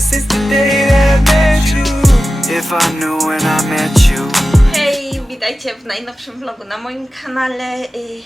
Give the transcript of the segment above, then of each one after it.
since the day that I met you. If I knew when I met you. Hej, witajcie w najnowszym vlogu na moim kanale. Y,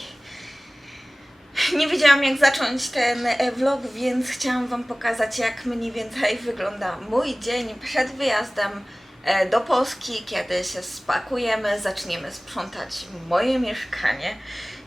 Nie wiedziałam jak zacząć ten e, vlog, więc chciałam Wam pokazać jak mniej więcej wygląda mój dzień przed wyjazdem e, do Polski, kiedy się spakujemy, zaczniemy sprzątać moje mieszkanie.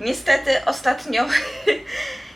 Niestety ostatnio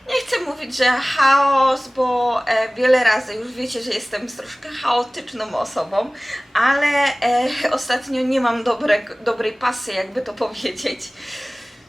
nie chcę mówić, że chaos, bo e, wiele razy już wiecie, że jestem troszkę chaotyczną osobą, ale e, ostatnio nie mam dobrego, dobrej pasy, jakby to powiedzieć.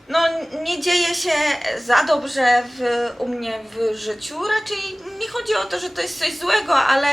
No, nie dzieje się za dobrze w, u mnie w życiu. Raczej nie chodzi o to, że to jest coś złego, ale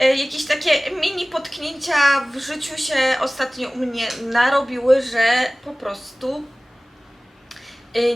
e, jakieś takie mini potknięcia w życiu się ostatnio u mnie narobiły, że po prostu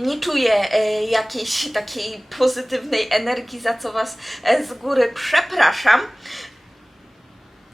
nie czuję e, jakiejś takiej pozytywnej energii, za co Was e, z góry przepraszam.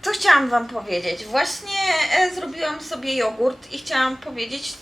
Co chciałam Wam powiedzieć? Właśnie e, zrobiłam sobie jogurt i chciałam powiedzieć,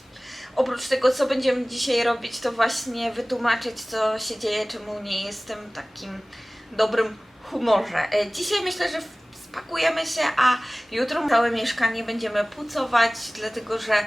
oprócz tego, co będziemy dzisiaj robić, to właśnie wytłumaczyć, co się dzieje, czemu nie jestem w takim dobrym humorze. E, Dzisiaj myślę, że spakujemy się, a jutro całe mieszkanie będziemy pucować, dlatego że e,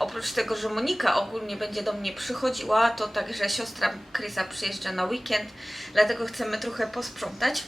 oprócz tego, że Monika ogólnie będzie do mnie przychodziła, to także siostra Krysa przyjeżdża na weekend, dlatego chcemy trochę posprzątać.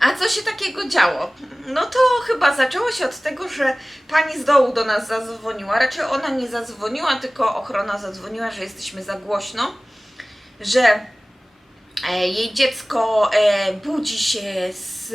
A co się takiego działo? No to chyba zaczęło się od tego, że pani z dołu do nas zadzwoniła. Raczej ona nie zadzwoniła, tylko ochrona zadzwoniła, że jesteśmy za głośno, że e, jej dziecko e, budzi się z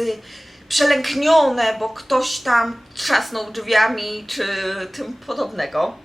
przelęknione, bo ktoś tam trzasnął drzwiami czy tym podobnego.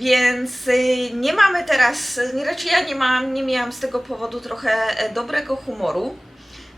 Więc y, nie mamy teraz, raczej ja nie, mam, nie miałam z tego powodu trochę e, dobrego humoru,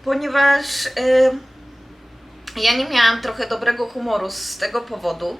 ponieważ y, ja nie miałam trochę dobrego humoru z tego powodu.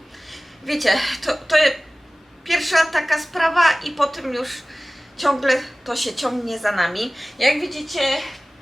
Wiecie, to, to jest pierwsza taka sprawa i potem już ciągle to się ciągnie za nami. Jak widzicie,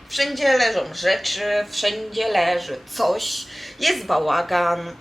wszędzie leżą rzeczy, wszędzie leży coś, jest bałagan,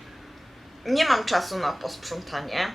nie mam czasu na posprzątanie.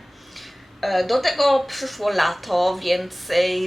E, Do tego przyszło lato, więc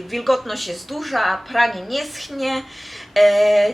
wilgotność jest duża, pranie nie schnie. e,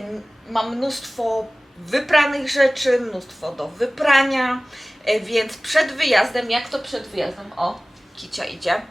Mam mnóstwo wypranych rzeczy, mnóstwo do wyprania, e, więc przed wyjazdem, jak to przed wyjazdem? O, Kicia idzie.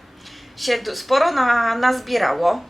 Się sporo na, nazbierało.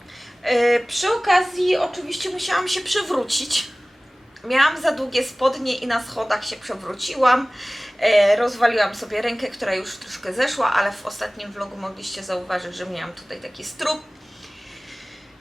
E, Przy okazji oczywiście musiałam się przewrócić. Miałam za długie spodnie i na schodach się przewróciłam. E, rozwaliłam sobie rękę, która już troszkę zeszła, ale w ostatnim vlogu mogliście zauważyć, że miałam tutaj taki strup.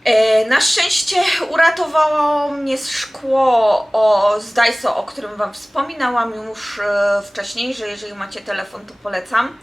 E, na szczęście uratowało mnie szkło o, z Daiso, o którym Wam wspominałam już wcześniej, że jeżeli macie telefon, to polecam.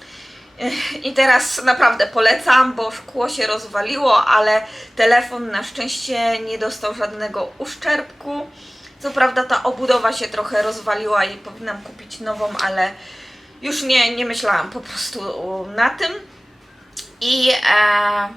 I teraz naprawdę polecam, bo szkło się rozwaliło, ale telefon na szczęście nie dostał żadnego uszczerbku. Co prawda ta obudowa się trochę rozwaliła i powinnam kupić nową, ale już nie, nie myślałam po prostu na tym. I e,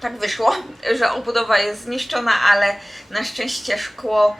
tak wyszło, że obudowa jest zniszczona, ale na szczęście szkło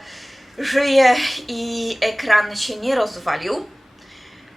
żyje i ekran się nie rozwalił.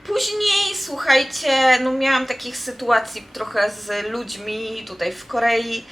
Później, słuchajcie, no miałam takich sytuacji trochę z ludźmi tutaj w Korei.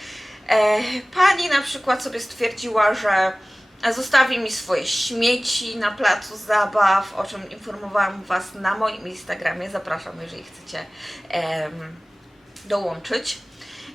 E, pani na przykład sobie stwierdziła, że zostawi mi swoje śmieci na placu zabaw, o czym informowałam Was na moim Instagramie. Zapraszam, jeżeli chcecie em, dołączyć.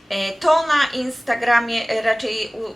E, To na Instagramie e, raczej, u-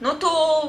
no to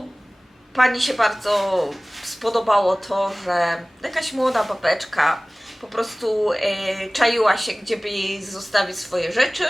pani się bardzo spodobało to, że jakaś młoda babeczka po prostu e, czaiła się, gdzie by jej zostawić swoje rzeczy,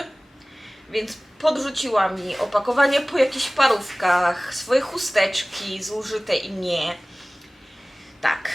więc podrzuciła mi opakowanie po jakichś parówkach, swoje chusteczki zużyte i nie. Tak.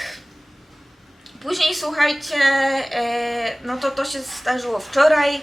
Później słuchajcie, e, no to to się zdarzyło wczoraj.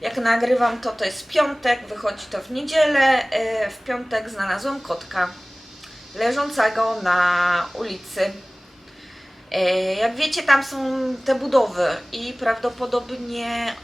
Jak nagrywam to, to jest piątek, wychodzi to w niedzielę. E, W piątek znalazłam kotka leżącego na ulicy. E, Jak wiecie, tam są te budowy i prawdopodobnie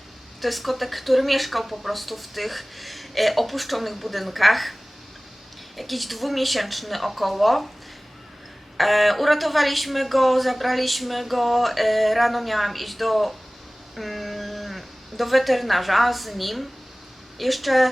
to jest kotek, który mieszkał po prostu w tych e, opuszczonych budynkach. Jakiś dwumiesięczny około. E, uratowaliśmy go, zabraliśmy go. Rano miałam iść do, mm, do weterynarza z nim. Jeszcze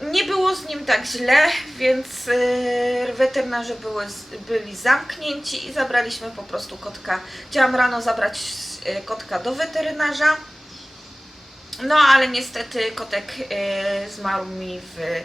nie było z nim tak źle, więc yy, weterynarze były, byli zamknięci i zabraliśmy po prostu kotka. Chciałam rano zabrać yy, kotka do weterynarza, no ale niestety kotek yy, zmarł mi w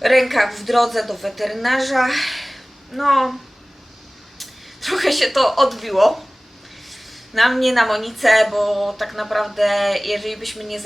rękach w drodze do weterynarza. No, trochę się to odbiło na mnie, na Monice, bo tak naprawdę jeżeli byśmy nie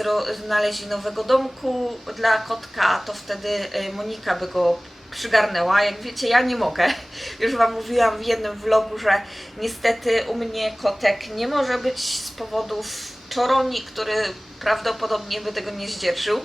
znaleźli nowego domku dla kotka, to wtedy y, Monika by go przygarnęła. Jak wiecie, ja nie mogę. Już Wam mówiłam w jednym vlogu, że niestety u mnie kotek nie może być z powodów czoroni, który prawdopodobnie by tego nie zdzierżył.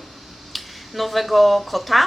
Nowego kota.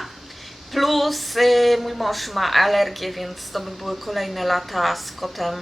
Plus y, mój mąż ma alergię, więc to by były kolejne lata z kotem,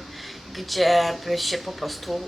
gdzie by się po prostu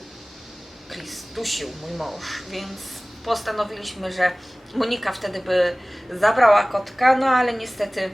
Chris dusił, mój mąż. Więc postanowiliśmy, że Monika wtedy by zabrała kotka, no ale niestety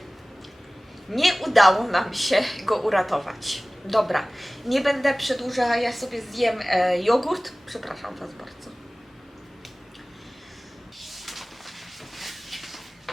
nie udało nam się go uratować. Dobra, nie będę przedłużała, ja sobie zjem e, jogurt. Przepraszam Was bardzo.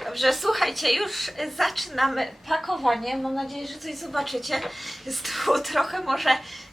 Dobrze, słuchajcie, już zaczynamy pakowanie. Mam nadzieję, że coś zobaczycie. Jest tu trochę może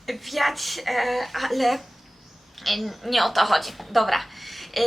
wiać, e, ale nie o to chodzi. Dobra. E,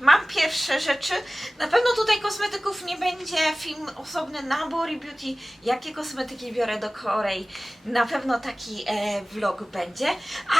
Mam pierwsze rzeczy. Na pewno tutaj kosmetyków nie będzie. Film osobny na Body Beauty. Jakie kosmetyki biorę do Korei. Na pewno taki e, vlog będzie.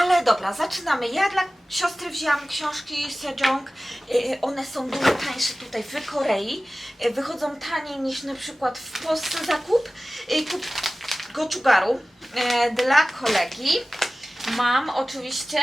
Ale dobra, zaczynamy. Ja dla siostry wzięłam książki Sejong. One są dużo tańsze tutaj w Korei. Wychodzą taniej niż na przykład w Polsce zakup. Kup e, dla kolegi. Mam oczywiście,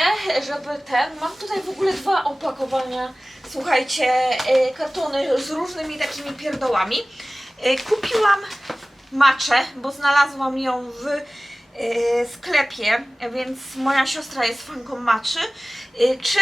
żeby ten. Mam tutaj w ogóle dwa opakowania. Słuchajcie, e, kartony z różnymi takimi pierdołami. E, Kupiłam maczę, bo znalazłam ją w e, sklepie, więc moja siostra jest fanką maczy. E, Czy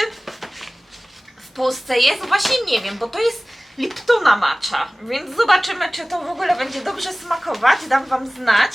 w Polsce jest? Właśnie nie wiem, bo to jest Liptona macza, więc zobaczymy, czy to w ogóle będzie dobrze smakować. Dam Wam znać.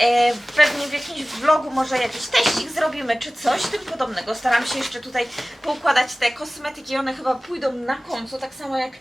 E, pewnie w jakimś vlogu może jakiś teścik zrobimy, czy coś tym podobnego. Staram się jeszcze tutaj poukładać te kosmetyki, one chyba pójdą na końcu, tak samo jak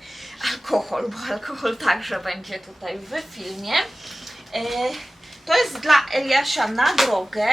alkohol, bo alkohol także będzie tutaj w filmie. E, to jest dla Eliasza na drogę.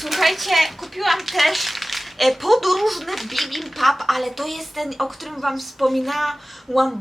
Słuchajcie, kupiłam też podróżny bibimbap, ale to jest ten, o którym Wam wspominałam,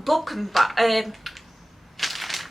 bokkeumbap. E,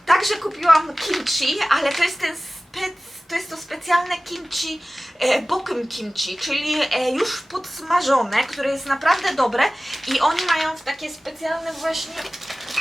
Także kupiłam kimchi, ale to jest ten spec, to jest to specjalne kimchi, e, bokem kimchi, czyli e, już podsmażone, które jest naprawdę dobre i oni mają w takie specjalne właśnie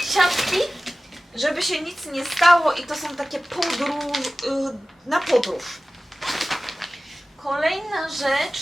siatki, żeby się nic nie stało i to są takie podróż, y, na podróż. Kolejna rzecz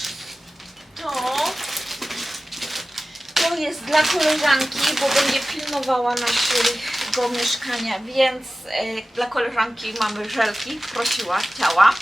to to jest dla koleżanki, bo będzie pilnowała naszego mieszkania, więc e, dla koleżanki mamy żelki, prosiła, chciała.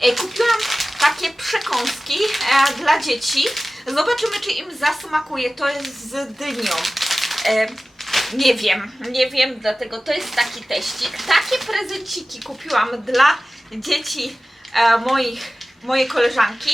E, kupiłam takie przekąski e, dla dzieci. Zobaczymy, czy im zasmakuje. To jest z dynią. E, nie wiem, nie wiem, dlatego to jest taki teścik. Takie prezenciki kupiłam dla dzieci e, moich, mojej koleżanki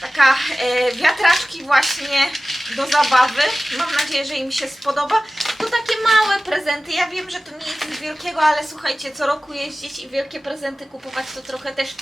taka e, wiatraczki właśnie do zabawy. Mam nadzieję, że im się spodoba. To takie małe prezenty. Ja wiem, że to nie jest nic wielkiego, ale słuchajcie, co roku jeździć i wielkie prezenty kupować to trochę też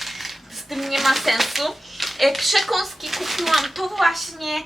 z tym nie ma sensu. E, przekąski kupiłam to właśnie e,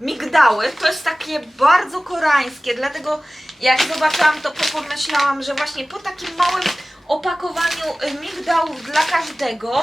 migdały. To jest takie bardzo koreańskie, dlatego jak zobaczyłam to pomyślałam, że właśnie po takim małym opakowaniu e, migdałów dla każdego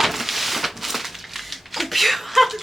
kupiłam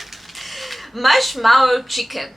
marshmallow chicken.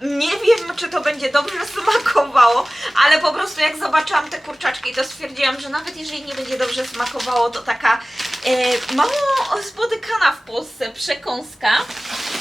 Nie wiem, czy to będzie dobrze smakowało, ale po prostu jak zobaczyłam te kurczaczki, to stwierdziłam, że nawet jeżeli nie będzie dobrze smakowało, to taka e, mało spotykana w Polsce przekąska.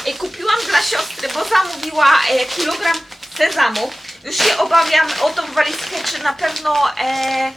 E, kupiłam dla siostry, bo zamówiła e, kilogram sezamu. Już się obawiam o tą walizkę, czy na pewno e,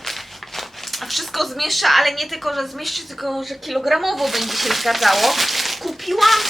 wszystko zmiesza, ale nie tylko, że zmieszczy, tylko, że kilogramowo będzie się zgadzało. Kupiłam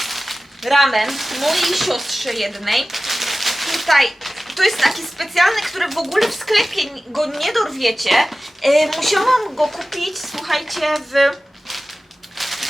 ramen mojej siostrze jednej. Tutaj to jest taki specjalny, który w ogóle w sklepie go nie dorwiecie. E, musiałam go kupić, słuchajcie, w,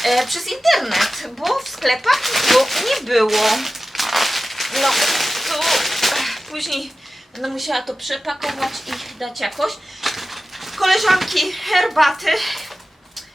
e, przez internet, bo w sklepach go nie było. No, ech, później Będę musiała to przepakować i dać jakoś. Koleżanki herbaty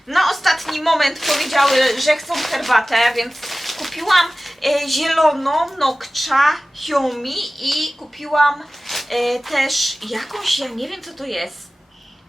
na ostatni moment powiedziały, że chcą herbatę, więc kupiłam e, zieloną Nokcza Hyomi i kupiłam e, też jakąś, ja nie wiem co to jest,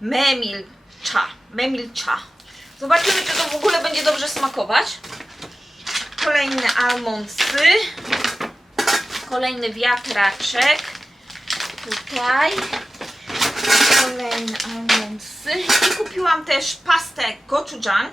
Memil Cha, Memil Cha. Zobaczymy, czy to w ogóle będzie dobrze smakować. Kolejne almondsy. Kolejny wiatraczek. Tutaj. Kolejne almondsy. I kupiłam też pastę gochujang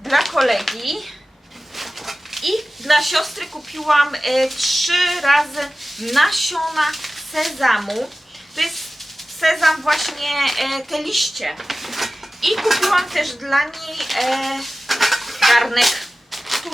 dla kolegi. I dla siostry kupiłam e, trzy razy nasiona sezamu. To jest sezam właśnie e, te liście. I kupiłam też dla niej e, garnek. Tu.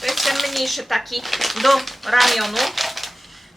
To jest ten mniejszy taki do ramionu.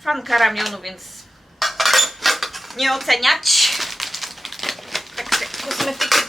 Fanka ramionu, więc nie oceniać. Tak te kosmetyki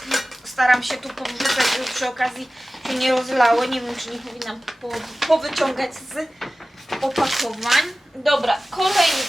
staram się tu powrzucać, żeby przy okazji się nie rozlały. Nie wiem, czy nie powinnam po, powyciągać z opakowań. Dobra, kolejny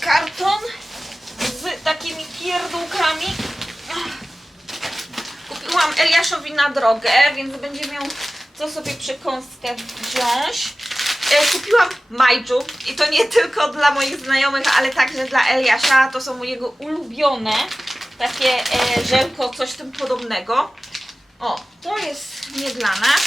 karton z takimi pierdółkami. Kupiłam Eliaszowi na drogę, więc będzie miał co sobie przekąskę wziąć. E, Kupiłam Majdżu i to nie tylko dla moich znajomych, ale także dla Eliasza. To są jego ulubione takie e, żelko, coś tym podobnego. O, to jest nie dla nas.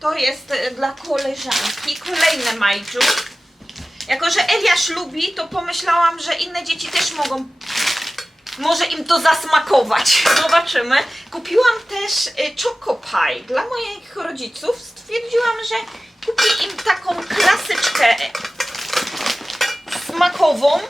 To jest e, dla koleżanki. Kolejne Majdżu. Jako, że Eliasz lubi, to pomyślałam, że inne dzieci też mogą może im to zasmakować. Zobaczymy. Kupiłam też y, dla moich rodziców. Stwierdziłam, że kupię im taką klasyczkę smakową,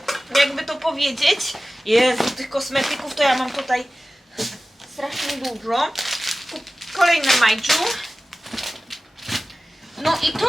jakby to powiedzieć. Jezu, tych kosmetyków to ja mam tutaj strasznie dużo. Kolejne Majdżu. No i to,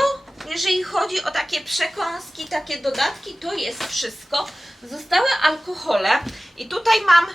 jeżeli chodzi o takie przekąski, takie dodatki, to jest wszystko. Zostały alkohole i tutaj mam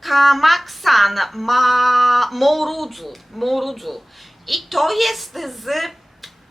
Kamaksan ma Moruzu, Moruzu. I to jest z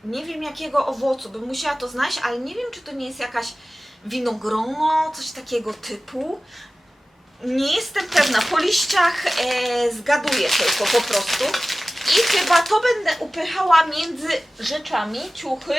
nie wiem jakiego owocu, bym musiała to znaleźć, ale nie wiem czy to nie jest jakaś winogrono, coś takiego typu. Nie jestem pewna, po liściach e, zgaduję tylko po prostu. I chyba to będę upychała między rzeczami, ciuchy.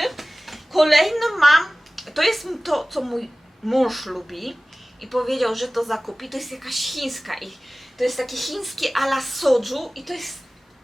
Kolejny mam, to jest to, co mój mąż lubi i powiedział, że to zakupi. To jest jakaś chińska i to jest takie chińskie ala soju i to jest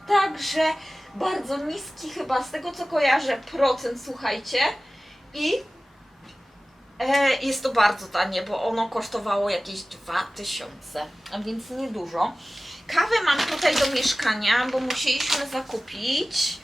także bardzo niski chyba, z tego co kojarzę, procent, słuchajcie. I jest to bardzo tanie, bo ono kosztowało jakieś 2000, a więc niedużo. Kawę mam tutaj do mieszkania, bo musieliśmy zakupić.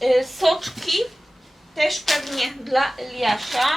E, soczki też pewnie dla Eliasza,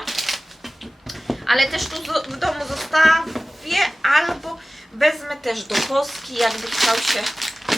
ale też tu w domu zostawię albo wezmę też do Polski, jakby chciał się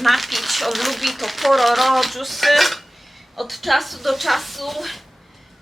napić. On lubi to pororo, dżusy od czasu do czasu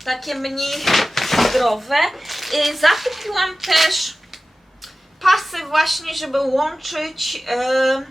takie mniej zdrowe. Y, Zakupiłam też pasy właśnie, żeby łączyć, e,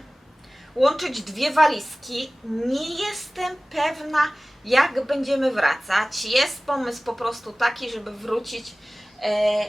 łączyć dwie walizki. Nie jestem pewna, jak będziemy wracać. Jest pomysł po prostu taki, żeby wrócić e,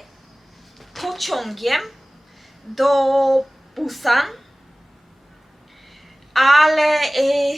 pociągiem do Busan, ale y,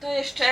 to jeszcze,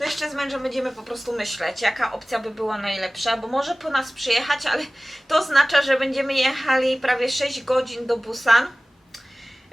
to jeszcze z mężem będziemy po prostu myśleć, jaka opcja by była najlepsza, bo może po nas przyjechać, ale to oznacza, że będziemy jechali prawie 6 godzin do Busan.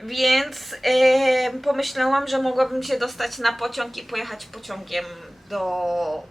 Więc y, pomyślałam, że mogłabym się dostać na pociąg i pojechać pociągiem do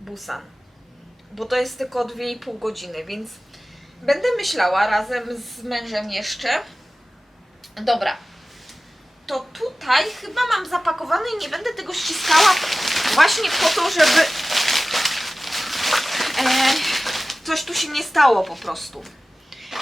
Busan. Bo to jest tylko 2,5 godziny, więc będę myślała razem z mężem jeszcze. Dobra, to tutaj chyba mam zapakowane i nie będę tego ściskała właśnie po to, żeby e, coś tu się nie stało po prostu.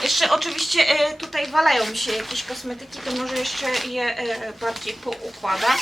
Jeszcze oczywiście e, tutaj walają mi się jakieś kosmetyki, to może jeszcze je e, bardziej poukłada.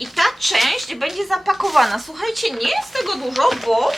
I ta część będzie zapakowana. Słuchajcie, nie jest tego dużo, bo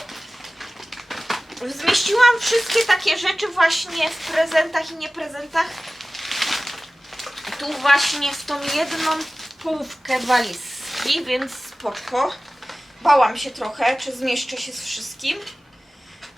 zmieściłam wszystkie takie rzeczy właśnie w prezentach i nieprezentach tu właśnie w tą jedną połówkę walizki, więc spoko. Bałam się trochę, czy zmieszczę się z wszystkim.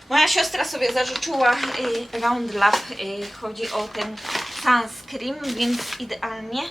Moja siostra sobie zażyczyła y, Roundlab, y, chodzi o ten sunscreen, więc idealnie.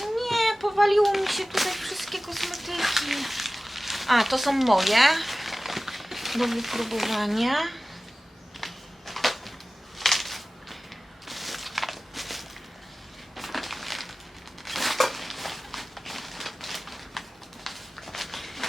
Nie, powaliło mi się tutaj wszystkie kosmetyki. A, to są moje do wypróbowania.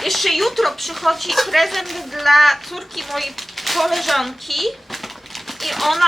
Jeszcze przychodzi prezent dla córki mojej koleżanki i ona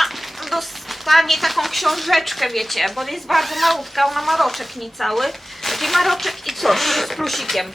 dostanie taką książeczkę, wiecie, bo jest bardzo malutka, ona ma roczek niecały, taki ma roczek i coś z plusikiem,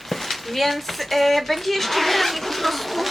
więc e, będzie jeszcze dla mnie po prostu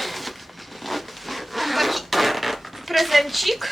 taki prezencik.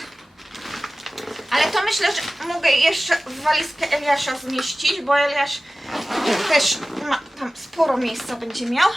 Ale to myślę, że mogę jeszcze w walizkę Eliasza zmieścić, bo Eliasz też ma tam sporo miejsca będzie miał.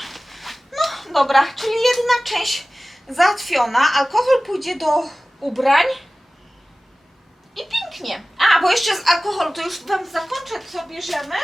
Dobra, czyli jedna część załatwiona. Alkohol pójdzie do ubrań. I pięknie. A, bo jeszcze z alkoholu, to już wam zakończę, co bierzemy.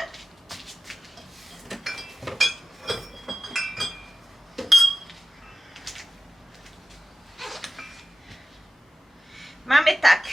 Mamy tak.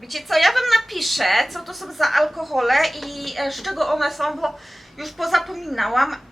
Wiecie co, ja wam napiszę, co to są za alkohole i e, z czego one są, bo już pozapominałam.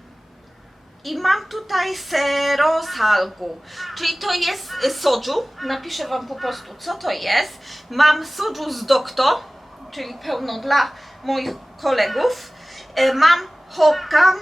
I mam tutaj serosalgu, czyli to jest y, soju. Napiszę Wam po prostu, co to jest. Mam soju z dokto, czyli pełno dla moich kolegów. E, Mam hokam.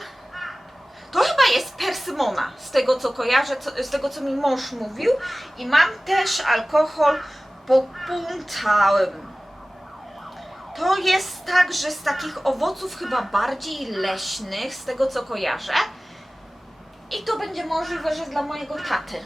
To chyba jest persymona, z tego co kojarzę, z tego co mi mąż mówił. I mam też alkohol popuntałym. To jest także z takich owoców chyba bardziej leśnych, z tego co kojarzę. I to będzie możliwe, że dla mojego taty.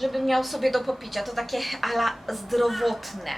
Żeby miał sobie do popicia. To takie ala zdrowotne.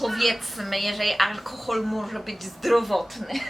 Powiedzmy, jeżeli alkohol może być zdrowotny.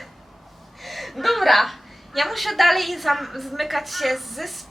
Dobra, ja muszę dalej zmykać się z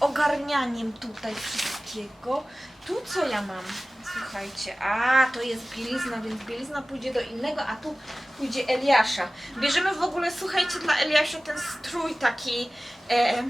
ogarnianiem tutaj wszystkiego. Tu co ja mam? Słuchajcie, a to jest bielizna, więc bielizna pójdzie do innego, a tu pójdzie Eliasza. Bierzemy w ogóle, słuchajcie, dla Eliasza ten strój taki e,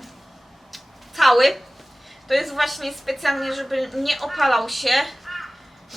cały. To jest właśnie specjalnie, żeby nie opalał się,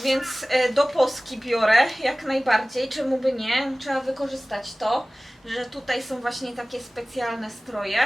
więc e, do Polski biorę jak najbardziej. Czemu by nie? Trzeba wykorzystać to, że tutaj są właśnie takie specjalne stroje.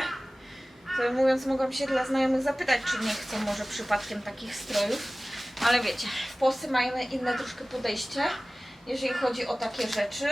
To mówiąc, mogłam się dla znajomych zapytać, czy nie chcą może przypadkiem takich strojów. Ale wiecie, w Polsce mają inne troszkę podejście, jeżeli chodzi o takie rzeczy.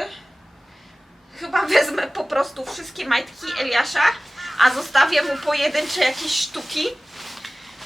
Chyba wezmę po prostu wszystkie majtki Eliasza, a zostawię mu pojedyncze jakieś sztuki.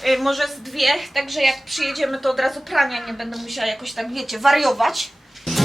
Y, może z dwie, także jak przyjedziemy to od razu prania nie będę musiała jakoś tak, wiecie, wariować. What's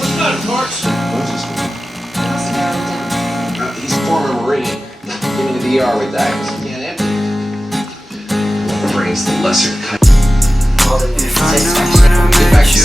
the matter, Torch? Uh, he's a former Marine. Give me the VR with that because he can't empty. Well, brain's the lesser kind. If I knew when I Get back met to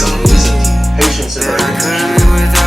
and I couldn't urgency. live without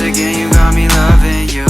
Once again, you got me loving you.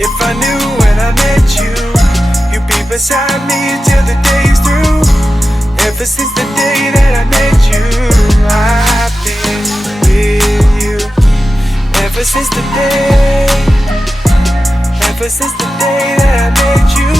If I knew when I met you, you'd be beside me till the day's through. Ever since the day that I met you, I've been with you. Ever since the day, ever since the day that I met you.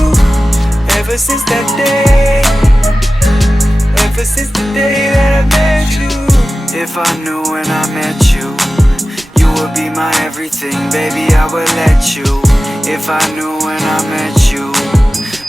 Ever since that day, ever since the day that I met you. If I knew when I met you, you would be my everything, baby. I would let you. If I knew when I met you,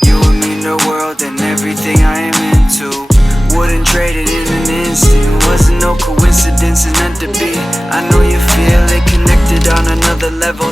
you would mean the world and everything I am into. Wouldn't trade it in an instant. Wasn't no coincidence, it's meant to be. I know you feel it, connected on another level.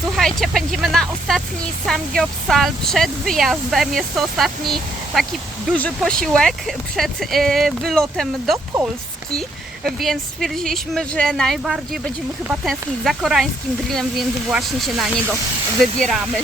Słuchajcie, pędzimy na ostatni samgyeopsal przed wyjazdem. Jest to ostatni taki duży posiłek przed e, wylotem do Polski, więc stwierdziliśmy, że najbardziej będziemy chyba tęsknić za koreańskim grillem, więc właśnie się na niego wybieramy.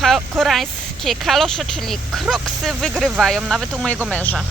Ka- koreańskie kalosze, czyli kroksy, wygrywają nawet u mojego męża.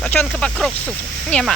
Chociaż on chyba kroksów nie ma.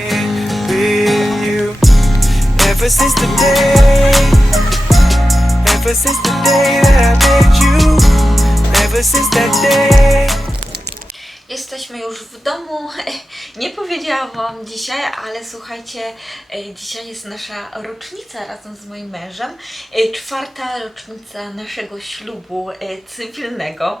W domu. Nie powiedziałam Wam dzisiaj, ale słuchajcie, e, dzisiaj jest nasza rocznica razem z moim mężem. E, Czwarta rocznica naszego ślubu e, cywilnego.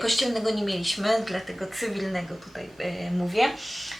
Kościelnego nie mieliśmy, dlatego cywilnego tutaj mówię.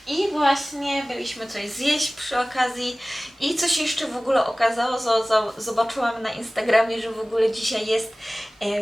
I właśnie byliśmy coś zjeść przy okazji i coś jeszcze w ogóle okazało, zo- zo- zobaczyłam na Instagramie, że w ogóle dzisiaj jest,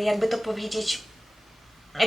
jakby to powiedzieć,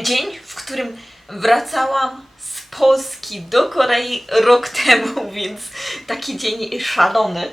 dzień, w którym wracałam z Polski do Korei rok temu, więc taki dzień szalony.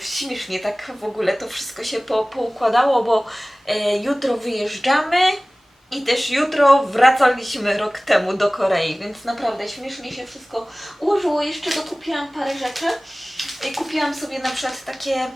Śmiesznie tak w ogóle to wszystko się po, poukładało, bo e, jutro wyjeżdżamy i też jutro wracaliśmy rok temu do Korei, więc naprawdę śmiesznie się wszystko ułożyło. Jeszcze dokupiłam parę rzeczy. Kupiłam sobie na przykład takie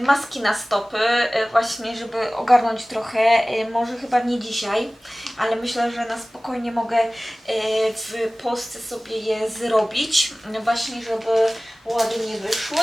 maski na stopy, e, właśnie żeby ogarnąć trochę, e, może chyba nie dzisiaj, ale myślę, że na spokojnie mogę e, w Polsce sobie je zrobić, właśnie żeby ładnie wyszły.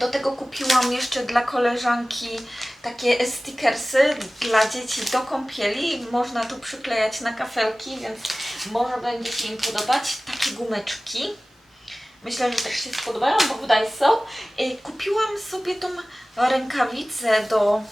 Do tego kupiłam jeszcze dla koleżanki takie stickersy dla dzieci do kąpieli. Można tu przyklejać na kafelki, więc może będzie się im podobać. Takie gumeczki. Myślę, że też się spodobają, bo w Daiso y, kupiłam sobie tą rękawicę do,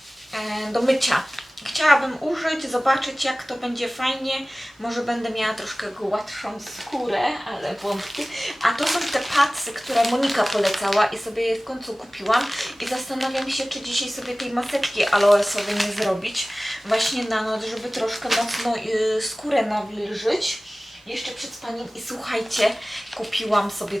e, do mycia. Chciałabym użyć, zobaczyć jak to będzie fajnie. Może będę miała troszkę gładszą skórę, ale wątpię. A to są te padsy, które Monika polecała i sobie je w końcu kupiłam. I zastanawiam się, czy dzisiaj sobie tej maseczki aloesowej nie zrobić. Właśnie na noc, żeby troszkę mocno y, skórę nawilżyć. Jeszcze przed spaniem. I słuchajcie, kupiłam sobie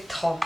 to.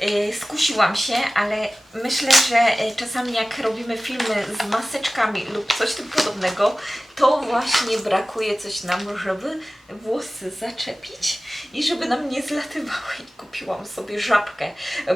Yy, skusiłam się, ale myślę, że yy, czasami jak robimy filmy z maseczkami lub coś tym podobnego, to właśnie brakuje coś nam, żeby włosy zaczepić i żeby nam nie zlatywały. I kupiłam sobie żabkę,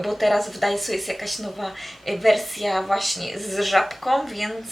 bo teraz w Daiso jest jakaś nowa yy, wersja właśnie z żabką, więc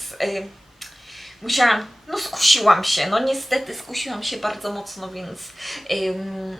musiałam, no skusiłam się, no niestety skusiłam się bardzo mocno, więc ym,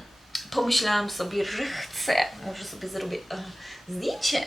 pomyślałam sobie, że chcę, może sobie zrobię e, zdjęcie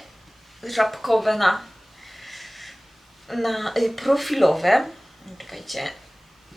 żabkowe na, na y, profilowe. Czekajcie,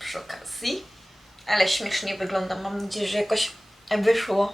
przy okazji. Ale śmiesznie wygląda, mam nadzieję, że jakoś wyszło.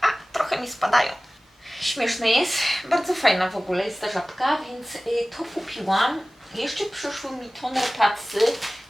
A, trochę mi spadają. Śmieszne jest, bardzo fajna w ogóle jest ta żabka, więc y, to kupiłam. Jeszcze przyszły mi toner pacy,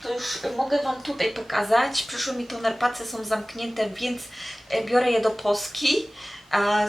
to już mogę Wam tutaj pokazać. Przyszły mi toner pacy, są zamknięte, więc y, biorę je do Polski.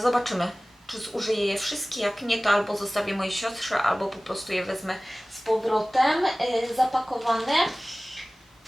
Zobaczymy, czy zużyję je wszystkie. Jak nie, to albo zostawię mojej siostrze, albo po prostu je wezmę z powrotem y, zapakowane.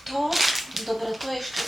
To, dobra, to jeszcze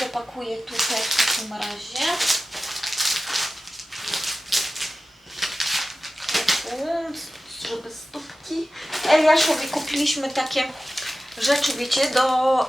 zapakuję tutaj w takim razie. Żeby stópki. Eliaszowi kupiliśmy takie rzeczy, wiecie, do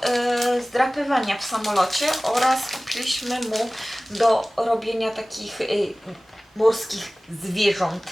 y, zdrapywania w samolocie oraz kupiliśmy mu do robienia takich y, morskich zwierząt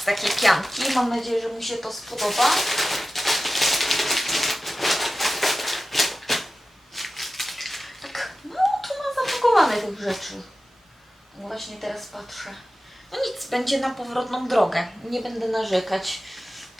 z takiej pianki. Mam nadzieję, że mu się to spodoba. Tak mało tu ma zapakowane tych rzeczy. Właśnie teraz patrzę. No nic, będzie na powrotną drogę. Nie będę narzekać.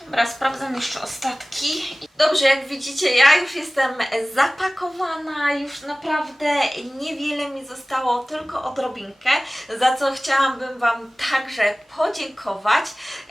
Dobra, sprawdzam jeszcze ostatki. Dobrze, jak widzicie, ja już jestem zapakowana, już naprawdę niewiele mi zostało, tylko odrobinkę, za co chciałabym Wam także podziękować.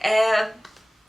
E,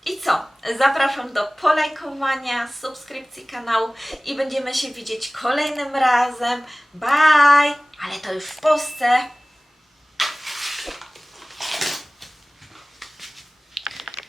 I co? Zapraszam do polajkowania, subskrypcji kanału i będziemy się widzieć kolejnym razem. Bye! Ale to już w Polsce.